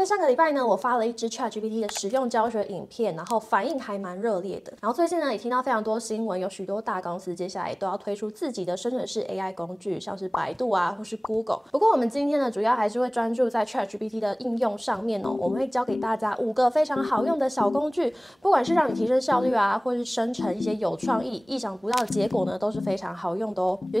在上个礼拜呢，我发了一支 ChatGPT 的使用教学影片，然后反应还蛮热烈的。然后最近呢，也听到非常多新闻，有许多大公司接下来都要推出自己的生成式 AI 工具，像是百度啊，或是 Google。不过我们今天呢，主要还是会专注在 ChatGPT 的应用上面哦。我们会教给大家五个非常好用的小工具，不管是让你提升效率啊，或是生成一些有创意、意想不到的结果呢，都是非常好用的哦。有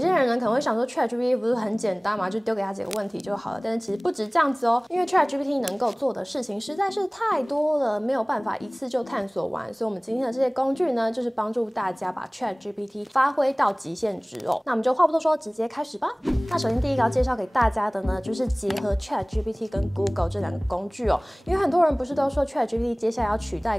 些人呢可能会想说，ChatGPT 不是很简单嘛，就丢给他几个问题就好了。但是其实不止这样子哦，因为 ChatGPT 能够做的事情实在是太多了，没有办法一次就探索完。所以，我们今天的这些工具呢，就是帮助大家把 ChatGPT 发挥到极限值哦。那我们就话不多说，直接开始吧。那首先第一个要介绍给大家的呢，就是结合 ChatGPT 跟 Google 这两个工具哦。因为很多人不是都说 ChatGPT 接下来要取代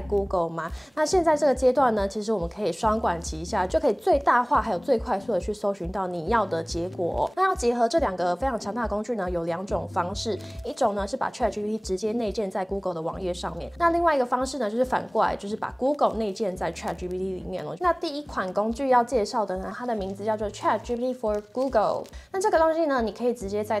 Google 吗？那现在这个阶段呢，其实我们可以双管齐下，就可以最大化还有最快速的去搜寻到你要的结果。那要结合这两个非常强大的工具呢，有两种方式，一种呢是把 ChatGPT 直接接内建在 Google 的网页上面，那另外一个方式呢，就是反过来，就是把 Google 内建在 ChatGPT 里面了。那第一款工具要介绍的呢，它的名字叫做 ChatGPT for Google。那这个东西呢，你可以直接在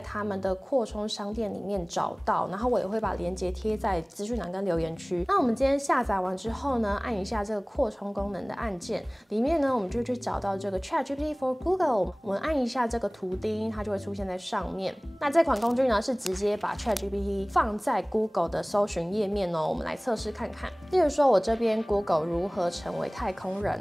他们的扩充商店里面找到，然后我也会把链接贴在资讯栏跟留言区。那我们今天下载完之后呢，按一下这个扩充功能的按键，里面呢，我们就去找到这个 ChatGPT for Google。我们按一下这个图钉，它就会出现在上面。那这款工具呢，是直接把 ChatGPT 放在 Google 的搜寻页面哦。我们来测试看看。例如说，我这边 Google 如何成为太空人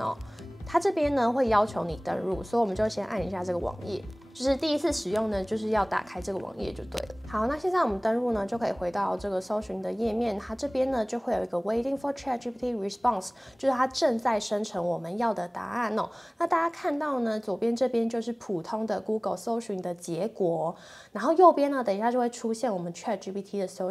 哦，它这边呢会要求你登入，所以我们就先按一下这个网页。就是第一次使用呢，就是要打开这个网页就对了。好，那现在我们登录呢，就可以回到这个搜寻的页面。它这边呢就会有一个 Waiting for ChatGPT response，就是它正在生成我们要的答案哦。那大家看到呢，左边这边就是普通的 Google 搜寻的结果，然后右边呢，等一下就会出现我们 ChatGPT 的搜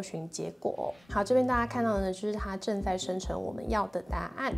寻结果。好，这边大家看到的呢，就是它正在生成我们要的答案。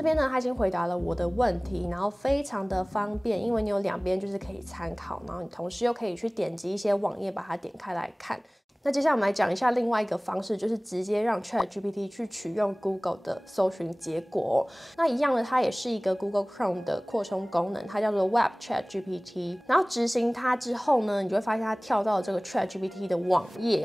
这边呢，他已经回答了我的问题，然后非常的方便，因为你有两边就是可以参考，然后你同时又可以去点击一些网页，把它点开来看。那接下来我们来讲一下另外一个方式，就是直接让 ChatGPT 去取用 Google 的搜寻结果。那一样的，它也是一个 Google Chrome 的扩充功能，它叫做 Web ChatGPT。然后执行它之后呢，你就会发现它跳到这个 ChatGPT 的网页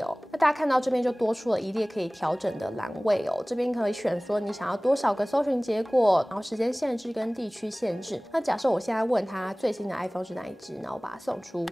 哦。那大家看到这边就多出了一列可以调整的栏位哦。这边可以选说你想要多少个搜寻结果，然后时间限制跟地区限制。那假设我现在问他最新的 iPhone 是哪一只，然后我把它送出。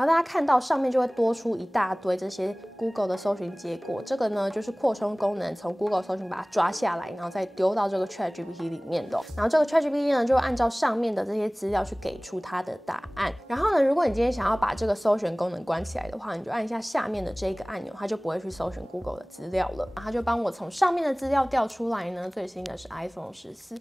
然后大家看到上面就会多出一大堆这些 Google 的搜寻结果，这个呢就是扩充功能，从 Google 搜寻把它抓下来，然后再丢到这个 ChatGPT 里面的。然后这个 ChatGPT 呢就按照上面的这些资料去给出它的答案。然后呢，如果你今天想要把这个搜寻功能关起来的话，你就按一下下面的这个按钮，它就不会去搜寻 Google 的资料了。它就帮我从上面的资料调出来呢，最新的是 iPhone 十四。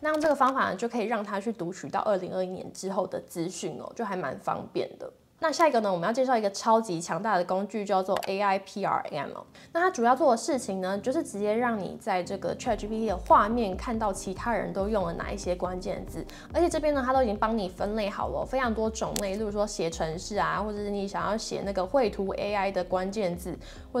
那用这个方法呢，就可以让它去读取到二零二一年之后的资讯哦，就还蛮方便的。那下一个呢，我们要介绍一个超级强大的工具，叫做 AI PRM。那它主要做的事情呢，就是直接让你在这个 ChatGPT 的画面看到其他人都用了哪一些关键字，而且这边呢，它都已经帮你分类好了，非常多种类，例如说写程式啊，或者是你想要写那个绘图 AI 的关键字，或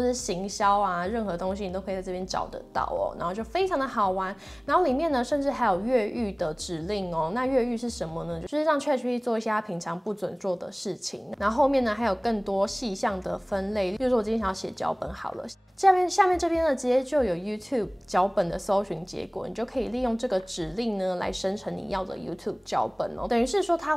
者是行销啊，任何东西你都可以在这边找得到哦。然后就非常的好玩，然后里面呢，甚至还有越狱的指令哦。那越狱是什么呢？就是让 ChatGPT 做一些它平常不准做的事情。然后后面呢还有更多细项的分类，比如说我今天想要写脚本好了，下面下面这边呢直接就有 YouTube 脚本的搜寻结果，你就可以利用这个指令呢来生成你要的 YouTube 脚本哦。等于是说它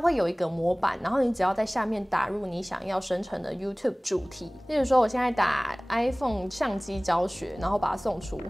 会有一个模板，然后你只要在下面打入你想要生成的 YouTube 主题，例如说我现在打 iPhone 相机教学，然后把它送出。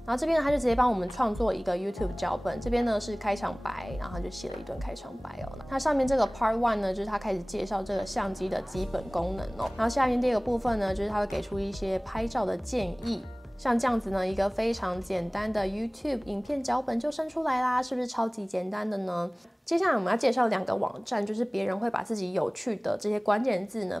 然后这边呢，他就直接帮我们创作一个 YouTube 脚本。这边呢是开场白，然后就写了一段开场白哦。它上面这个 Part One 呢，就是他开始介绍这个相机的基本功能哦。然后下面第二个部分呢，就是他会给出一些拍照的建议。像这样子呢，一个非常简单的 YouTube 影片脚本就生出来啦，是不是超级简单的呢？接下来我们要介绍两个网站，就是别人会把自己有趣的这些关键字呢，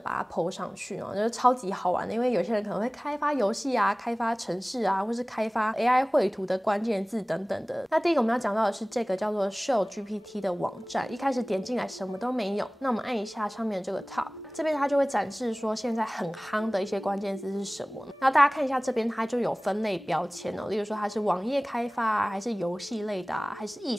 把它抛上去哦，就是超级好玩的。因为有些人可能会开发游戏啊、开发城市啊，或是开发 AI 绘图的关键字等等的。那第一个我们要讲到的是这个叫做 Show GPT 的网站，一开始点进来什么都没有。那我们按一下上面这个 Top。这边它就会展示说现在很夯的一些关键字是什么。那大家看一下这边，它就有分类标签哦，例如说它是网页开发啊，还是游戏类的啊，还是艺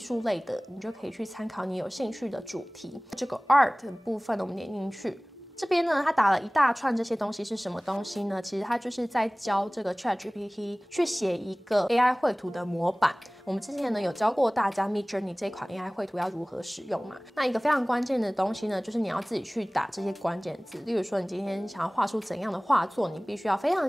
术类的，你就可以去参考你有兴趣的主题。这个 art 部分我们点进去。这边呢，他打了一大串这些东西是什么东西呢？其实他就是在教这个 Chat GPT 去写一个 AI 绘图的模板。我们之前呢有教过大家 Mid Journey 这款 AI 绘图要如何使用嘛？那一个非常关键的东西呢，就是你要自己去打这些关键字。例如说，你今天想要画出怎样的画作，你必须要非常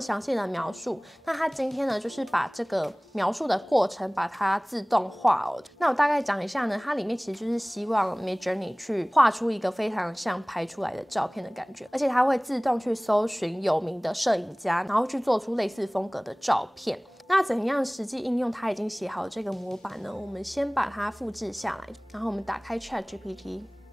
详细的描述。那它今天呢，就是把这个描述的过程把它自动化哦。那我大概讲一下呢，它里面其实就是希望 Mid Journey 去画出一个非常像拍出来的照片的感觉，而且它会自动去搜寻有名的摄影家，然后去做出类似风格的照片。那怎样实际应用？它已经写好这个模板呢？我们先把它复制下来，然后我们打开 Chat GPT，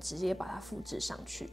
直接把它复制上去。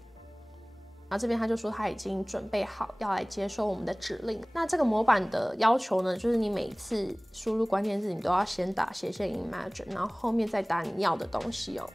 然后这边他就说他已经准备好要来接收我们的指令。那这个模板的要求呢，就是你每次输入关键字，你都要先打斜线 Imagine，然后后面再打你要的东西哦。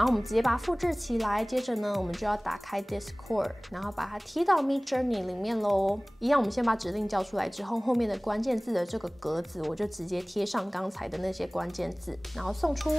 然后我们直接把它复制起来，接着呢，我们就要打开 Discord，然后把它踢到 Mid Journey 里面喽。一样，我们先把指令叫出来之后，后面的关键字的这个格子，我就直接贴上刚才的那些关键字，然后送出。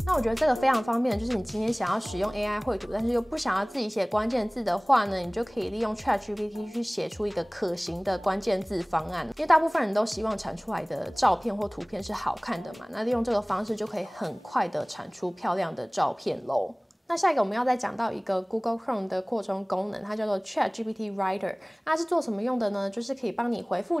我觉得这个非常方便，就是你今天想要使用 AI 绘图，但是又不想要自己写关键字的话呢，你就可以利用 ChatGPT 去写出一个可行的关键字方案。因为大部分人都希望产出来的照片或图片是好看的嘛，那利用这个方式就可以很快的产出漂亮的照片喽。那下一个我们要再讲到一个 Google Chrome 的扩充功能，它叫做 Chat GPT Writer。它是做什么用的呢？就是可以帮你回复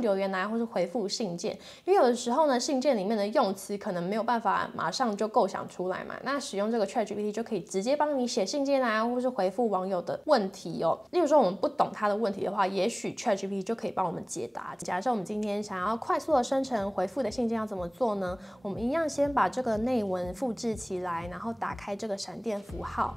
留言啊，或是回复信件。因为有的时候呢，信件里面的用词可能没有办法马上就构想出来嘛。那使用这个 Chat GPT 就可以直接帮你写信件啊，或是回复网友的问题哦。例如说我们不懂他的问题的话，也许 Chat GPT 就可以帮我们解答。假设我们今天想要快速的生成回复的信件，要怎么做呢？我们一样先把这个内文复制起来，然后打开这个闪电符号。好，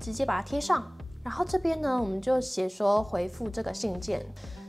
直接把它贴上。然后这边呢，我们就写说回复这个信件，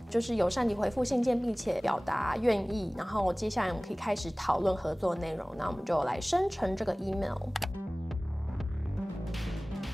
就是友善地回复信件，并且表达愿意。然后接下来我们可以开始讨论合作内容。那我们就来生成这个 email。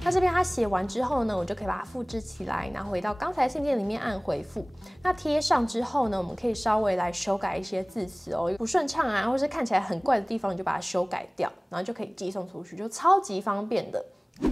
那这边它写完之后呢，我就可以把它复制起来，然后回到刚才信件里面按回复。那贴上之后呢，我们可以稍微来修改一些字词哦，不顺畅啊，或是看起来很怪的地方，你就把它修改掉，然后就可以寄送出去，就超级方便的。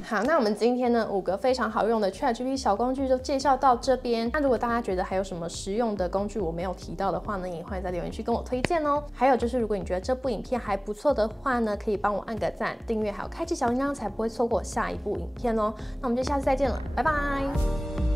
好，那我们今天呢五个非常好用的 ChatGPT 小工具就介绍到这边。那如果大家觉得还有什么实用的工具我没有提到的话呢，也欢迎在留言区跟我推荐哦。还有就是，如果你觉得这部影片还不错的话呢，可以帮我按个赞、订阅，还有开启小铃铛，才不会错过下一部影片哦。那我们就下次再见了，拜拜。